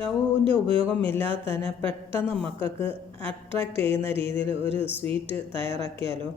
സ്റ്റൗവിന്റെ ഉപയോഗമില്ലാതെ തന്നെ പെട്ടെന്ന് മക്കൾക്ക് അട്രാക്റ്റ് ചെയ്യുന്ന രീതിയിൽ ഒരു സ്വീറ്റ് തയ്യാറാക്കിയാലോ?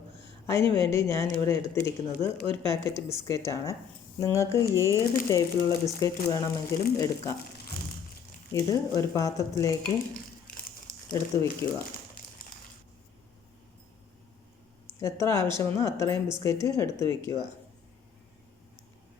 അതിന് വേണ്ടി ഞാൻ ഇവിടെ എടുത്തിരിക്കുന്നത് ഒരു പാക്കറ്റ് ബിസ്ക്കറ്റാണ് നിങ്ങൾക്ക് ഏത് ടൈപ്പിലുള്ള ബിസ്ക്കറ്റ് വേണമെങ്കിലും എടുക്കാം. ഇത് ഒരു പാത്രത്തിലേക്ക് എടുത്തു വയ്ക്കുക. എത്ര ആവശ്യമെന്നോ അത്രയും ബിസ്ക്കറ്റ് എടുത്തു വയ്ക്കുക.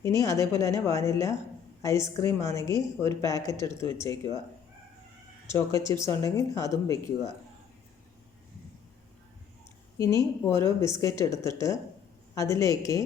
ഇനി അതേപോലെ തന്നെ വാനില ഐസ്ക്രീം ആണെങ്കിൽ ഒരു പാക്കറ്റ് എടുത്ത് വെച്ചേക്കുക. ചോക്ലേറ്റ് ചിപ്സ് ഉണ്ടെങ്കിൽ അതും വയ്ക്കുക ഇനി ഓരോ ബിസ്ക്കറ്റ് എടുത്തിട്ട് അതിലേക്ക്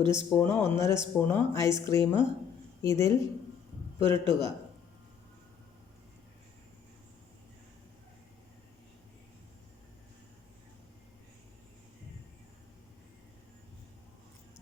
ഒരു സ്പൂണോ ഒന്നര സ്പൂണോ ഐസ്ക്രീം ഇതിൽ പുരട്ടുക.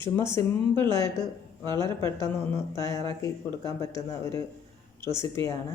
ചുമ്മാ സിമ്പിളായിട്ട് വളരെ പെട്ടെന്ന് ഒന്ന് തയ്യാറാക്കി കൊടുക്കാൻ പറ്റുന്ന ഒരു റെസിപ്പിയാണ്.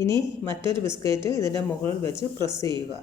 ഇനി മറ്റൊരു ബിസ്ക്കറ്റ് ഇതിന്റെ മുകളിൽ വെച്ച് പ്രസ് ചെയ്യുക.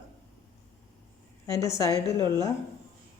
അതിന്റെ സൈഡിലുള്ള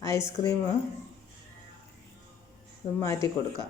ഐസ്ക്രീം മാറ്റി കൊടുക്കാം.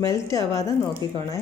മെൽറ്റ് ആവാതെ നോക്കിക്കോണേ.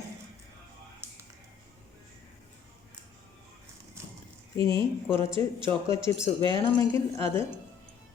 ഇനി കുറച്ച് ചോക്കോ ചിപ്സ് വേണമെങ്കിൽ അത്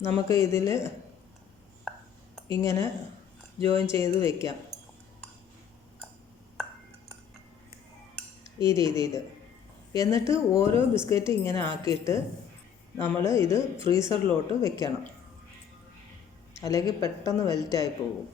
നമുക്ക് ഇതിൽ ഇങ്ങനെ ജോയിൻ ചെയ്ത് വയ്ക്കാം ഈ രീതിയിൽ എന്നിട്ട് ഓരോ ബിസ്ക്കറ്റ് ഇങ്ങനെ ആക്കിയിട്ട് നമ്മൾ ഇത് ഫ്രീസറിലോട്ട് വെക്കണം. അല്ലെങ്കിൽ പെട്ടെന്ന് വെൽറ്റായി പോകും.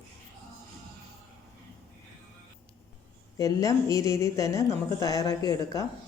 എല്ലാം ഈ രീതിയിൽ തന്നെ നമുക്ക് തയ്യാറാക്കി എടുക്കാം.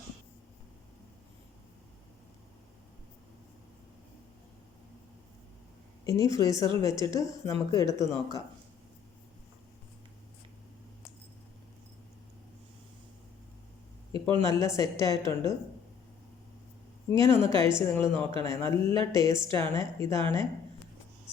ഇനി ഫ്രീസറിൽ വെച്ചിട്ട് നമുക്ക് എടുത്തു നോക്കാം. ഇപ്പോൾ നല്ല സെറ്റായിട്ടുണ്ട് ഇങ്ങനെ ഒന്ന് കഴിച്ച് നിങ്ങൾ നോക്കണേ. നല്ല ടേസ്റ്റാണ് ഇതാണ്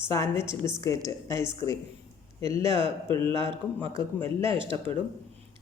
സാൻഡ്വിച്ച് ബിസ്ക്കറ്റ് ഐസ്ക്രീം എല്ലാ പിള്ളേർക്കും മക്കൾക്കും എല്ലാം ഇഷ്ടപ്പെടും.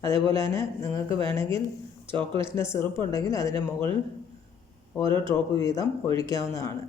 അതേപോലെ തന്നെ നിങ്ങൾക്ക് വേണമെങ്കിൽ ചോക്ലേറ്റിന്റെ സിറപ്പ് ഉണ്ടെങ്കിൽ അതിന്റെ മുകളിൽ ഓരോ ഡ്രോപ്പ് വീതം ഒഴിക്കാവുന്നതാണ്.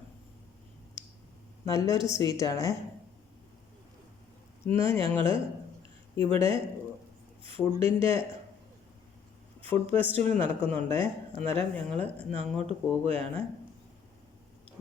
നല്ലൊരു സ്വീറ്റാണേ. ഇന്ന് ഞങ്ങൾ ഇവിടെ ഫുഡിന്റെ ഫുഡ് ഫെസ്റ്റിവൽ നടക്കുന്നുണ്ട്. അന്നേരം ഞങ്ങൾ ഇന്ന് അങ്ങോട്ട് പോവുകയാണ്.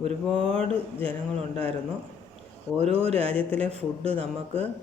ഒരുപാട് ജനങ്ങളുണ്ടായിരുന്നു. ഓരോ രാജ്യത്തിലെ ഫുഡ് നമുക്ക്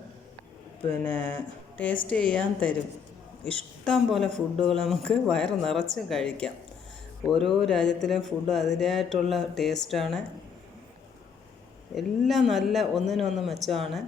പിന്നെ ടേസ്റ്റ് ചെയ്യാൻ തരും. ഇഷ്ടം പോലെ ഫുഡുകൾ നമുക്ക് വയറ് നിറച്ച് കഴിക്കാം. ഓരോ രാജ്യത്തിലെ ഫുഡ് അതിന്റേതായിട്ടുള്ള ടേസ്റ്റാണ്. എല്ലാം നല്ല ഒന്നിനൊന്ന് മെച്ചമാണ്.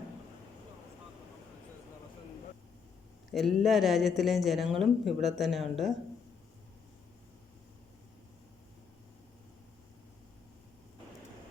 എല്ലാ രാജ്യത്തിലെയും ജനങ്ങളും ഇവിടെ തന്നെ ഉണ്ട്.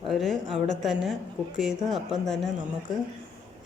അവർ അവിടെ തന്നെ കുക്ക് ചെയ്ത് അപ്പം തന്നെ നമുക്ക്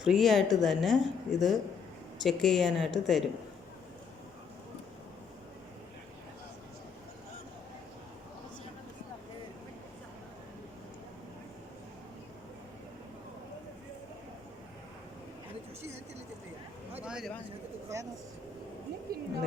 ഫ്രീ ആയിട്ട് തന്നെ ഇത് ചെക്ക് ചെയ്യാനായിട്ട് തരും.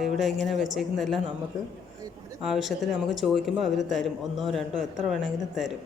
ഇവിടെ ഇങ്ങനെ വെച്ചേക്കുന്നതെല്ലാം നമുക്ക് ആവശ്യത്തിന് നമുക്ക് ചോദിക്കുമ്പോൾ അവർ തരും. ഒന്നോ രണ്ടോ എത്ര വേണമെങ്കിലും തരും.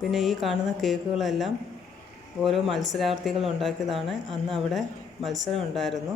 പിന്നെ ഈ കാണുന്ന കേക്കുകളെല്ലാം ഓരോ മത്സരാർത്ഥികൾ ഉണ്ടാക്കിയതാണ്. അന്ന് അവിടെ മത്സരം ഉണ്ടായിരുന്നു.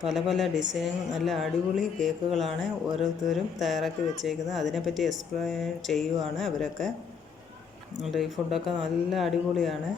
പല പല ഡിസൈൻ നല്ല അടിപൊളി കേക്കുകളാണ് ഓരോരുത്തരും തയ്യാറാക്കി വെച്ചേക്കുന്നത്. അതിനെപ്പറ്റി എക്സ്പ്ലെയിൻ ചെയ്യുവാണ് അവരൊക്കെ. ഈ ഫുഡൊക്കെ നല്ല അടിപൊളിയാണ്.